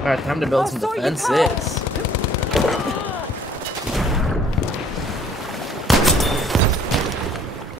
Alright, time to build oh, some defenses.